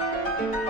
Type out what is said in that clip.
Música